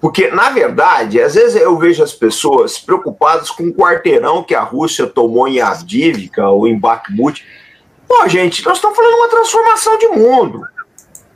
Porque, na verdade, às vezes eu vejo as pessoas preocupadas com o quarteirão que a Rússia tomou em Avdivka ou em Bakhmut. Pô, gente, nós estamos falando de uma transformação de mundo.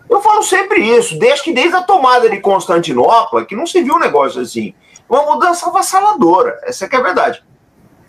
Eu falo sempre isso, desde que desde a tomada de Constantinopla, que não se viu um negócio assim. Uma mudança avassaladora, essa é, é a verdade.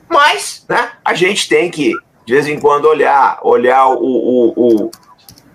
Mas, né, a gente tem que, de vez em quando, olhar, olhar o, o, o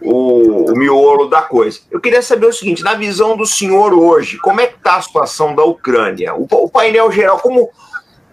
o, o miolo da coisa. Eu queria saber o seguinte, na visão do senhor hoje, como é que está a situação da Ucrânia? O, o painel geral, como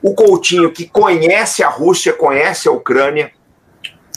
o Coutinho, que conhece a Rússia, conhece a Ucrânia,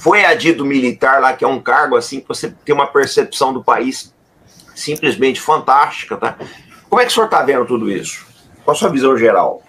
foi adido militar lá, que é um cargo assim, que você tem uma percepção do país simplesmente fantástica, tá? Como é que o senhor está vendo tudo isso? Qual a sua visão geral?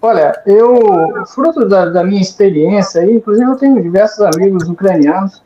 Olha, eu, fruto da, da minha experiência, inclusive eu tenho diversos amigos ucranianos,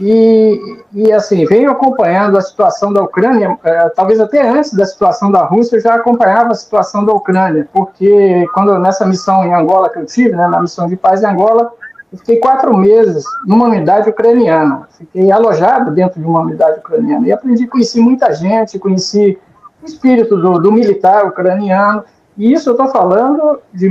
e, e, assim, venho acompanhando a situação da Ucrânia, é, talvez até antes da situação da Rússia, eu já acompanhava a situação da Ucrânia, porque quando nessa missão em Angola que eu tive, né, na missão de paz em Angola, eu fiquei quatro meses numa unidade ucraniana, fiquei alojado dentro de uma unidade ucraniana, e aprendi, conheci muita gente, conheci o espírito do, do militar ucraniano, e isso eu estou falando de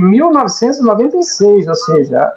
1996, ou seja,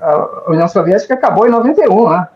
a União Soviética acabou em 91, né?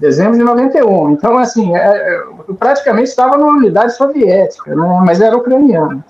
Dezembro de 91. Então, assim, é, eu praticamente estava numa unidade soviética, né, mas era ucraniano.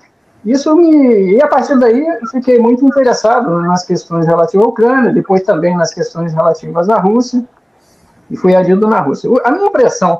Isso me. E a partir daí fiquei muito interessado nas questões relativas à Ucrânia, depois também nas questões relativas à Rússia, e fui adido na Rússia. A minha impressão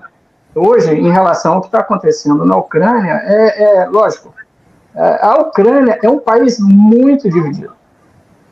hoje, em relação ao que está acontecendo na Ucrânia, é, é lógico, é, a Ucrânia é um país muito dividido.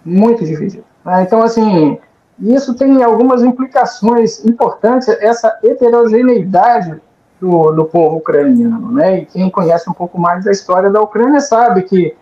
Muito dividido. Né? Então, assim, e isso tem algumas implicações importantes, essa heterogeneidade do, do povo ucraniano. Né? E quem conhece um pouco mais da história da Ucrânia sabe que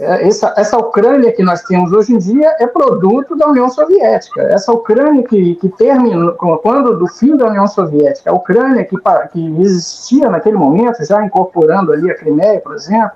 é, essa, essa Ucrânia que nós temos hoje em dia é produto da União Soviética. Essa Ucrânia que, que terminou, quando do fim da União Soviética, a Ucrânia que, que existia naquele momento, já incorporando ali a Crimeia, por exemplo,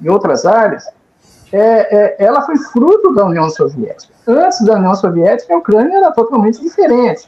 e outras áreas, é, é, ela foi fruto da União Soviética. Antes da União Soviética, a Ucrânia era totalmente diferente.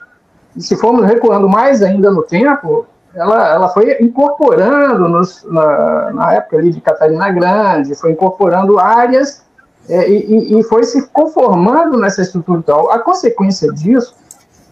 E se formos recuando mais ainda no tempo, ela, ela foi incorporando, nos, na, na época ali de Catarina Grande, foi incorporando áreas é, e, e, foi se conformando nessa estrutura tal. A consequência disso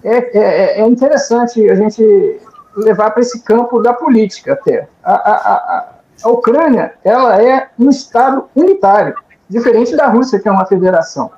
é, é, é interessante a gente levar para esse campo da política até. A, a, a, a Ucrânia ela é um Estado unitário diferente da Rússia, que é uma federação.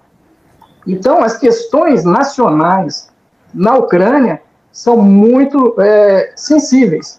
Então, as questões nacionais na Ucrânia são muito é, sensíveis,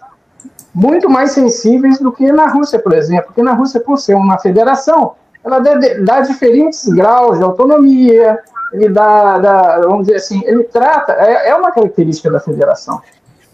muito mais sensíveis do que na Rússia, por exemplo, porque na Rússia, por ser uma federação, ela dá diferentes graus de autonomia, ele dá, dá vamos dizer assim, ele trata, é, é uma característica da federação.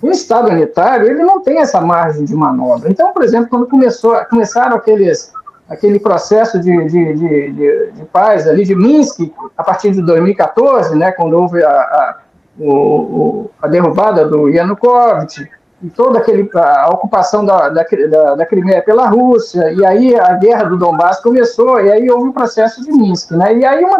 O Estado unitário, ele não tem essa margem de manobra. Então, por exemplo, quando começou, começaram aqueles aquele processo de, de, de, de, paz ali de Minsk, a partir de 2014, né, quando houve a, a, o, a derrubada do Yanukovych, e toda aquele, a ocupação da, da, da, da Crimeia pela Rússia, e aí a guerra do Donbass começou, e aí houve o processo de Minsk. Né? E aí um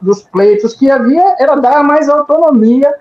dos pleitos que havia era dar mais autonomia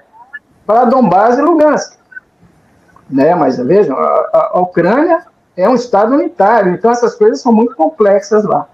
para Donbass e Lugansk. Né? Mas vejam, a, a Ucrânia é um Estado unitário, então essas coisas são muito complexas lá.